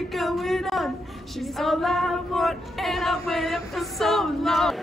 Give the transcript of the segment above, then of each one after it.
it going on. She's all I want, and I've waited for so long.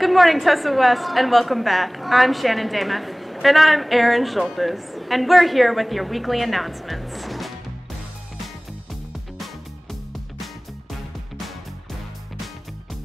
Good morning, Tosa West, and welcome back. I'm Shannon Dameth, And I'm Aaron Schultes. and we're here with your weekly announcements.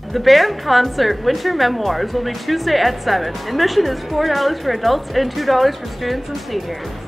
The band concert Winter Memoirs will be Tuesday at 7. Admission is $4 for adults and $2 for students and seniors.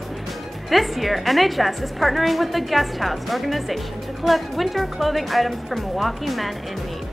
This year, NHS is partnering with the Guest House organization to collect winter clothing items for Milwaukee men in need.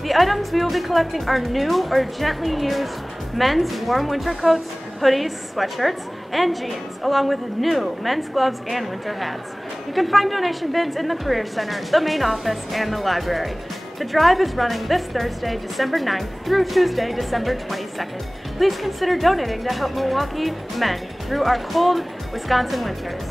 The items we will be collecting are new or gently used men's warm winter coats, hoodies, sweatshirts, and jeans, along with new men's gloves and winter hats. You can find donation bins in the Career Center, the main office, and the library. The drive is running this Thursday, December 9th through Tuesday, December 22nd. Please consider donating to help Milwaukee men through our cold Wisconsin winters.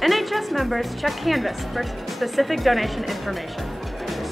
NHS members check Canvas for specific donation information.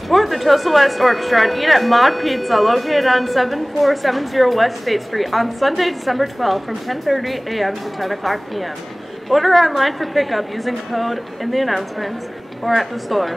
Support the Tosa West Orchestra and eat at Mod Pizza located on 7470 West State Street on Sunday, December 12th from 10.30 a.m. to 10 o'clock p.m. Order online for pickup using code in the announcements or at the store.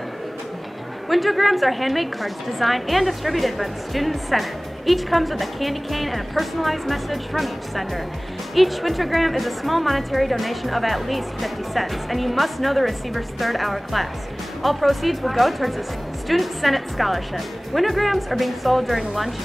Wintergrams are handmade cards designed and distributed by the Student Center. Each comes with a candy cane and a personalized message from each sender. Each Wintergram is a small monetary donation of at least 50 cents, and you must know the receiver's third hour class. All proceeds will go towards the Student Senate Scholarship. Wintergrams are being sold during lunch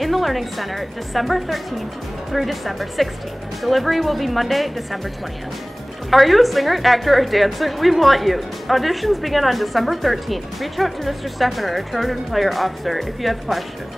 in the Learning Center December 13th through December 16th. Delivery will be Monday, December 20th. Are you a singer, actor, or dancer? We want you. Auditions begin on December 13th. Reach out to Mr. Stefan, our Trojan Player Officer, if you have questions.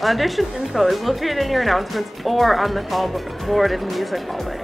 Audition info is located in your announcements or on the call board in the music hallway.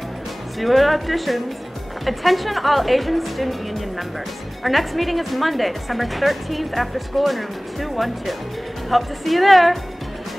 See you at auditions. Attention all Asian Student Union members. Our next meeting is Monday, December 13th after school in room 212. Hope to see you there.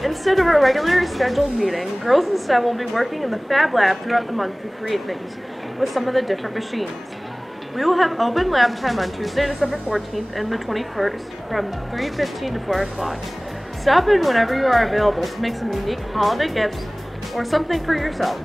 Instead of a regularly scheduled meeting, girls and STEM will be working in the Fab Lab throughout the month to create things with some of the different machines. We will have open lab time on Tuesday, December 14th and the 21st from 3.15 to 4 o'clock. Stop in whenever you are available to make some unique holiday gifts or something for yourself.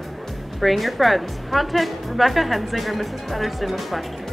Bring your friends. Contact Rebecca Hensing or Mrs. Pedersen with questions.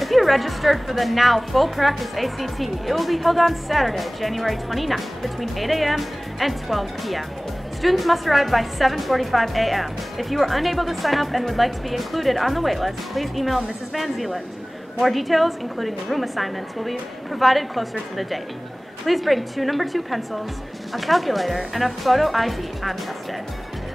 If you registered for the now full practice ACT, it will be held on Saturday, January 29th between 8 a.m. and 12 p.m. Students must arrive by 7.45 a.m. If you are unable to sign up and would like to be included on the waitlist, please email Mrs. Van Zeeland. More details, including the room assignments, will be provided closer to the date. Please bring two number two pencils, a calculator, and a photo ID on test day.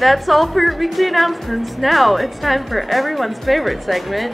That's all for your weekly announcements. Now it's time for everyone's favorite segment,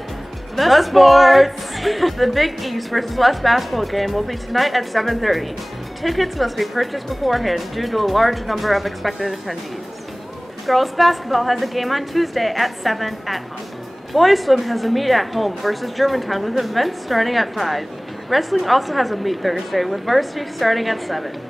the, sports. the Big East versus West basketball game will be tonight at 7:30. Tickets must be purchased beforehand due to a large number of expected attendees. Girls basketball has a game on Tuesday at 7 at home. Boys swim has a meet at home versus Germantown with events starting at 5. Wrestling also has a meet Thursday with varsity starting at 7.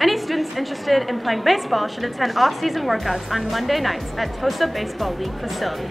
Any students interested in playing baseball should attend off-season workouts on Monday nights at Tosa Baseball League facility.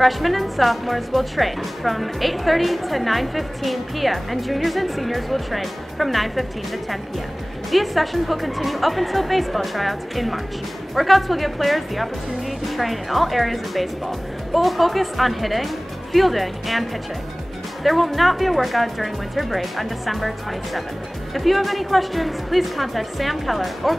Freshmen and sophomores will train from 8.30 to 9.15 p.m. and juniors and seniors will train from 9.15 to 10 p.m. These sessions will continue up until baseball tryouts in March. Workouts will give players the opportunity to train in all areas of baseball, but will focus on hitting, fielding, and pitching. There will not be a workout during winter break on December 27th. If you have any questions, please contact Sam Keller or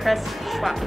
Chris Schwab.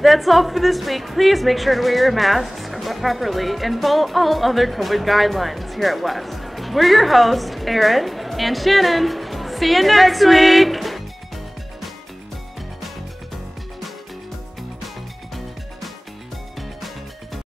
That's all for this week. Please make sure to wear your masks properly and follow all other COVID guidelines here at West. We're your hosts, Erin And Shannon, see you See you next next week!